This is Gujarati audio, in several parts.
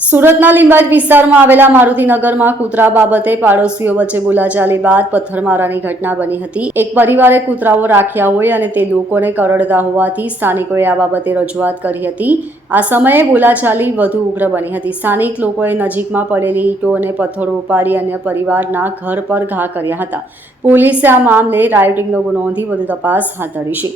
સુરતના લિંબાયત વિસ્તારમાં આવેલા મારુતિનગરમાં કૂતરા બાબતે પાડોશીઓ વચ્ચે બોલાચાલી બાદ પથ્થરમારાની ઘટના બની હતી. એક પરિવારે કૂતરાઓ રાખ્યા હોય અને તે લોકોને કરડતા હોવાથી સ્થાનિકોએ આ બાબતે રજૂઆત કરી હતી. આ સમયે બોલાચાલી વધુ ઉગ્ર બની હતી. સ્થાનિક લોકોએ નજીકમાં પડેલી ઈંટો અને પથ્થરો ઉપાડી અન્ય પરિવારના ઘર પર ઘા કર્યા હતા. પોલીસે આ મામલે રાયોટિંગનો ગુનો નોંધી વધુ તપાસ હાથ ધરી છે.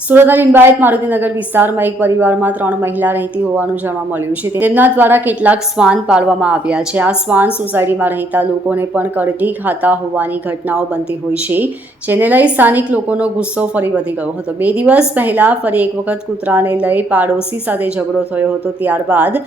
સુરતના લિંબાયત મારુતિનગર વિસ્તારમાં એક પરિવારમાં ત્રણ મહિલા રહેતી હોવાનું જાણવા મળ્યું છે. તેમના દ્વારા કેટલાક શ્વાન પાળવામાં આવ્યા છે. આ શ્વાન સોસાયટીમાં રહેતા લોકોને પણ કરડી ખાતા હોવાની ઘટનાઓ બનતી હોય છે, જેને લઈ સ્થાનિક લોકોનો ગુસ્સો ફરી વધી ગયો હતો. બે દિવસ પહેલા ફરી એક વખત કૂતરાને લઈ પાડોશી સાથે ઝઘડો થયો હતો. ત્યારબાદ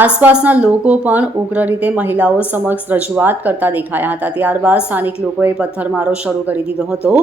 આસપાસના લોકો પણ ઉગ્ર રીતે મહિલાઓ સમક્ષ રજૂઆત કરતા દેખાયા હતા. ત્યારબાદ સ્થાનિક લોકોએ પથ્થરમારો શરૂ કરી દીધો હતો.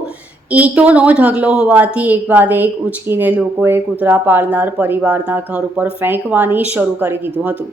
ઈંટોનો ઢગલો હોવાથી એક બાદ એક ઉચકીને લોકોએ કૂતરા પાળનાર પરિવારના ઘર ઉપર ફેંકવાની શરૂ કરી દીધું હતું.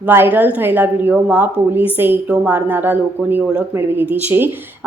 વાયરલ થયેલા વિડીયોમાં પોલીસે ઈંટો મારનારા લોકોની ઓળખ મેળવી લીધી છે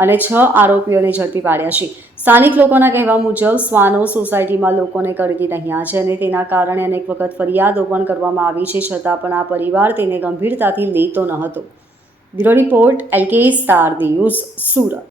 અને છ આરોપીઓને ઝડપી પાડ્યા છે. સ્થાનિક લોકોના કહેવા મુજબ શ્વાનો સોસાયટીમાં લોકોને કરડી રહ્યા છે અને તેના કારણે અનેક વખત ફરિયાદો પણ કરવામાં આવી છે, છતાં પણ આ પરિવાર તેને ગંભીરતાથી લેતો ન હતો. Bureau report, LK star news, Surat.